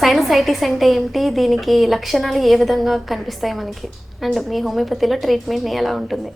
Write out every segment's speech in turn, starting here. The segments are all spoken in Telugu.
సైనసైటిస్ అంటే ఏమిటి? దీనికి లక్షణాలు ఏ విధంగా కనిపిస్తాయి మనకి? అండ్ మీ హోమియోపతిలో ట్రీట్మెంట్ ఎలా ఉంటుంది?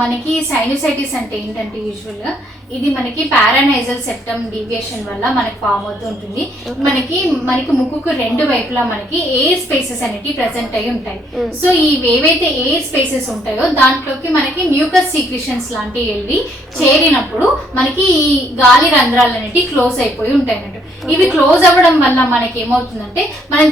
మనకి సైనసైటిస్ అంటే ఏంటంటే యూజువల్గా ఇది మనకి పారానైజల్ సెప్టమ్ డీవియేషన్ వల్ల మనకి ఫామ్ అవుతూ ఉంటుంది. మనకి మనకి ముక్కుకు రెండు వైపులా మనకి ఎయిర్ స్పేసెస్ అనేవి ప్రెసెంట్ అయి ఉంటాయి. సో ఈ ఏవైతే ఎయిర్ స్పేసెస్ ఉంటాయో దాంట్లోకి మనకి మ్యూకస్ సీక్రిషన్స్ లాంటివి వెళ్ళి చేరినప్పుడు మనకి ఈ గాలి రంధ్రాలు అనేవి క్లోజ్ అయిపోయి ఉంటాయి ఇవి క్లోజ్ అవ్వడం వల్ల మనకి ఏమవుతుందంటే మనం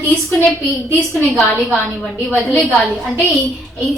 తీసుకునే తీసుకునే గాలి కానివ్వండి వదిలే గాలి అంటే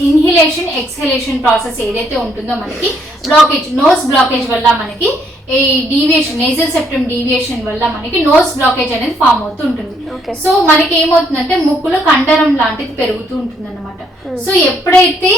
ఇన్హిలేషన్ ఎక్స్హలేషన్ ప్రాసెస్ ఏదైతే ఉంటుందో మనకి బ్లాకేజ్ నోస్ బ్లాకేజ్ వల్ల మనకి ఈ డీవియేషన్ నేజల్ సెప్టమ్ డీవియేషన్ వల్ల మనకి నోస్ బ్లాకేజ్ అనేది ఫామ్ అవుతూ ఉంటుంది సో మనకి ఏమవుతుందంటే ముక్కులో కండరం లాంటిది పెరుగుతూ ఉంటుంది అనమాట సో ఎప్పుడైతే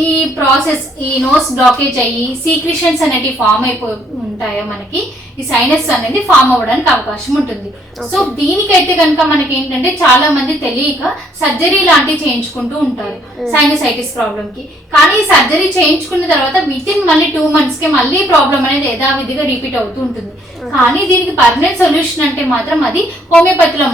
ఈ ప్రాసెస్ ఈ నోస్ బ్లాకేజ్ అయ్యి సీక్రిషన్స్ అనేటివి ఫామ్ అయిపో ఉంటాయో మనకి ఈ సైనస్ అనేది ఫామ్ అవ్వడానికి అవకాశం ఉంటుంది. సో దీనికైతే కనుక మనకి ఏంటంటే చాలా మంది తెలియక సర్జరీ లాంటివి చేయించుకుంటూ ఉంటారు సైనసైటిస్ ప్రాబ్లమ్కి. కానీ ఈ సర్జరీ చేయించుకున్న తర్వాత విత్ ఇన్ మళ్ళీ టూ మంత్స్కి మళ్ళీ ప్రాబ్లం అనేది యథావిధిగా రిపీట్ అవుతూ ఉంటుంది. కానీ దీనికి పర్మనెంట్ సొల్యూషన్ అంటే మాత్రం అది హోమియోపతిలో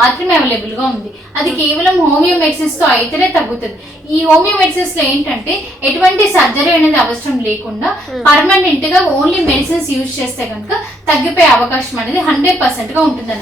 మాత్రమే అవైలబుల్గా ఉంది. అది కేవలం హోమియో మెడిసిన్స్తో అయితేనే తగ్గుతుంది. ఈ హోమియో మెడిసిన్స్లో ఏంటంటే ఎటువంటి సర్జరీ అనేది అవసరం లేకుండా పర్మనెంట్గా ఓన్లీ మెడిసిన్స్ యూజ్ చేస్తే కనుక తగ్గిపోయే అవకాశం అనేది హండ్రెడ్ పర్సెంట్గా ఉంటుంది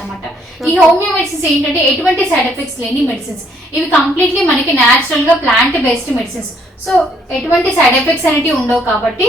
ఈ హోమియో మెడిసిన్స్ ఏంటంటే ఎటువంటి సైడ్ ఎఫెక్ట్స్ లేని మెడిసిన్స్ ఇవి కంప్లీట్లీ మనకి న్యాచురల్గా ప్లాంట్ బేస్డ్ మెడిసిన్స్ సో ఎటువంటి సైడ్ ఎఫెక్ట్స్ అనేవి ఉండవు కాబట్టి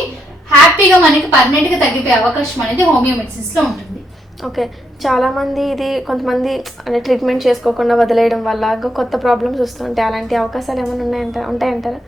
హ్యాపీగా మనకి పర్మనెంట్గా తగ్గిపోయే అవకాశం అనేది హోమియో మెడిసిన్స్లో ఉంటుంది. ఓకే. చాలామంది ఇది కొంతమంది అంటే ట్రీట్మెంట్ చేసుకోకుండా వదిలేయడం వల్ల కొత్త ప్రాబ్లమ్స్ వస్తుంటాయి. అలాంటి అవకాశాలు ఏమైనా ఉన్నాయంట ఉంటాయంటారా?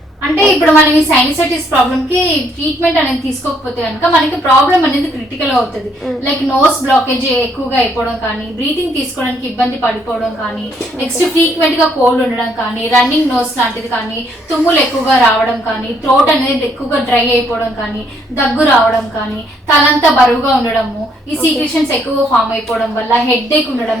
అంటే ఇప్పుడు మనం ఈ సైనసైటిస్ ప్రాబ్లమ్కి ట్రీట్మెంట్ అనేది తీసుకోకపోతే కనుక మనకి ప్రాబ్లం అనేది క్రిటికల్ అవుతుంది. లైక్ నోస్ బ్లాకేజ్ ఎక్కువగా అయిపోవడం కానీ బ్రీతింగ్ తీసుకోవడానికి ఇబ్బంది పడిపోవడం కానీ నెక్స్ట్ ఫ్రీక్వెంట్గా కోల్డ్ ఉండడం కానీ రన్నింగ్ నోస్ లాంటిది కానీ తుమ్ములు ఎక్కువగా రావడం కానీ థ్రోట్ అనేది ఎక్కువగా డ్రై అయిపోవడం కానీ దగ్గు రావడం కానీ తలంతా బరువుగా ఉండడము ఈ సీక్రెషన్స్ ఎక్కువ ఫామ్ అయిపోవడం వల్ల హెడ్ ఏక్ ఉండడం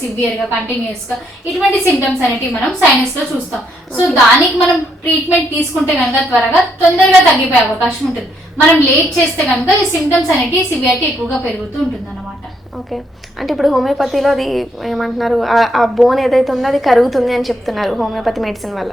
సివియర్గా కంటిన్యూస్గా ఇటువంటి సిమ్టమ్స్ అనేటివి మనం సైనస్లో చూస్తాం. సో దానికి మనం ట్రీట్మెంట్ తీసుకుంటే కనుక త్వరగా తొందరగా తగ్గిపోయే అవకాశం ఉంటుంది. మనం లేట్ చేస్తే కనుక ఈ సిమ్టమ్స్ అనేటివి సివియారిటీ ఎక్కువగా పెరుగుతూ ఉంటుంది అనమాట ఓకే. అంటే ఇప్పుడు హోమియోపతిలో అది ఏమంటున్నారు ఆ- బోన్ ఏదైతే ఉందో అది కరుగుతుంది అని చెప్తున్నారు హోమియోపతి మెడిసిన్ వల్ల.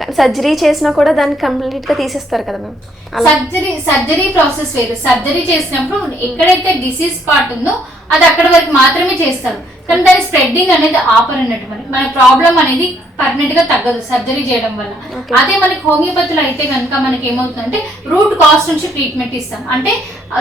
కానీ సర్జరీ చేసినా కూడా దాన్ని కంప్లీట్గా తీసేస్తారు కదా మ్యామ్? అలా? సర్జరీ సర్జరీ ప్రాసెస్ వేరు. సర్జరీ చేసినప్పుడు ఎక్కడైతే డిసీజ్ పార్ట్ ఉందో అది అక్కడ వరకు మాత్రమే చేస్తారు. కానీ దాని స్ప్రెడ్డింగ్ అనేది ఆపరన్నట్టు మరి. మన ప్రాబ్లం అనేది పర్మనెంట్గా తగ్గదు సర్జరీ చేయడం వల్ల. అదే మనకి హోమియోపతిలో అయితే కనుక మనకి ఏమవుతుందంటే రూట్ కాస్ట్ నుంచి ట్రీట్మెంట్ ఇస్తాం. అంటే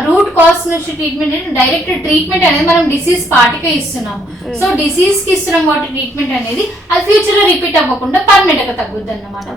రూట్ కాస్ట్ నుంచి ట్రీట్మెంట్ అంటే డైరెక్ట్ ట్రీట్మెంట్ అనేది మనం డిసీజ్ పార్టీకే ఇస్తున్నాము సో డిసీజ్కి ఇస్తున్నాం కాబట్టి ట్రీట్మెంట్ అనేది అది ఫ్యూచర్లో రిపీట్ అవ్వకుండా పర్మనెంట్గా తగ్గుద్ది అన్నమాట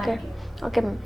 ఓకే మ్యామ్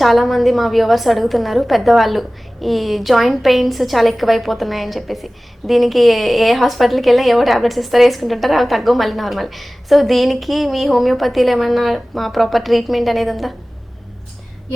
చాలామంది మా వ్యూవర్స్ అడుగుతున్నారు పెద్దవాళ్ళు ఈ జాయింట్ పెయిన్స్ చాలా ఎక్కువైపోతున్నాయి అని చెప్పేసి. దీనికి ఏ హాస్పిటల్కి వెళ్ళినా ఏవో టాబ్లెట్స్ ఇస్తారో వేసుకుంటుంటారు అవి తగ్గవు మళ్ళీ నార్మల్. సో దీనికి మీ హోమియోపతిలో ఏమన్నా మా ప్రాపర్ ట్రీట్మెంట్ అనేది ఉందా?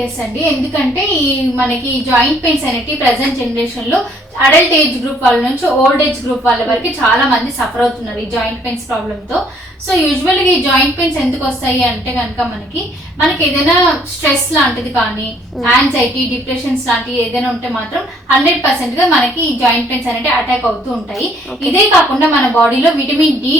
ఎస్ అండి ఎందుకంటే ఈ మనకి జాయింట్ పెయిన్స్ అనేటివి ప్రజెంట్ జనరేషన్లో అడల్ట్ ఏజ్ గ్రూప్ వాళ్ళ నుంచి ఓల్డ్ ఏజ్ గ్రూప్ వాళ్ళ వరకు చాలా మంది సఫర్ అవుతున్నారు ఈ జాయింట్ పెయిన్స్ ప్రాబ్లమ్తో. సో యూజువల్గా ఈ జాయింట్ పెయిన్స్ ఎందుకు వస్తాయి అంటే కనుక మనకి మనకి ఏదైనా స్ట్రెస్ లాంటిది కానీ యాంగ్జైటీ డిప్రెషన్స్ లాంటివి ఏదైనా ఉంటే మాత్రం హండ్రెడ్ పర్సెంట్గా మనకి ఈ జాయింట్ పెయిన్స్ అనేవి అటాక్ అవుతూ ఉంటాయి. ఇదే కాకుండా మన బాడీలో vitamin D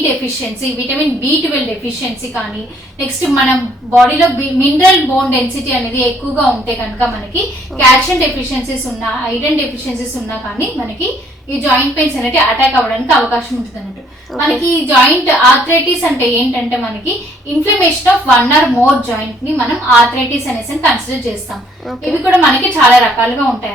deficiency vitamin B twelve deficiency కానీ నెక్స్ట్ మన బాడీలో మినరల్ బోన్ డెన్సిటీ అనేది ఎక్కువగా ఉంటే కనుక మనకి కాల్షియం డెఫిషియన్సీస్ ఉన్నా ఐరన్ డెఫిషియన్సీస్ ఉన్నా కానీ మనకి ఈ జాయింట్ పెయిన్స్ అనేవి అటాక్ అవ్వడానికి అవకాశం ఉంటుంది అన్నట్టు మనకి జాయింట్ ఆర్థరైటిస్ అంటే ఏంటంటే మనకి inflammation of one or more జాయింట్ని మనం ఆర్థరైటిస్ అనేసి కన్సిడర్ చేస్తాం. ఇవి కూడా మనకి చాలా రకాలుగా ఉంటాయి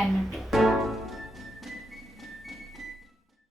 అన్నట్టు